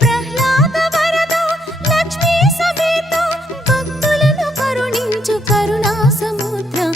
ప్రహ్లాద కరుణించు కరుణా సముద్ర.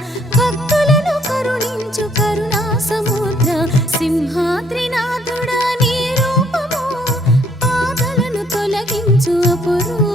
కరుణించు కరుణా సముద్ర. సింహాద్రినాథుడా నీ రూపము. పాదలను తొలగించు అపురు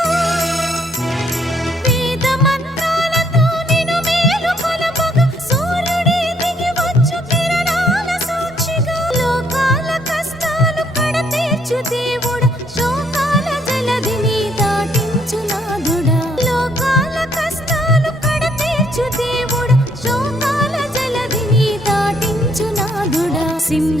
Tình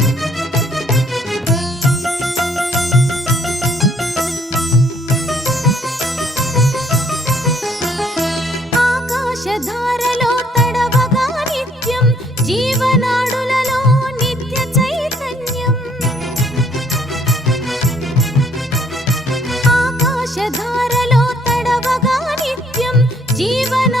¡Y bueno!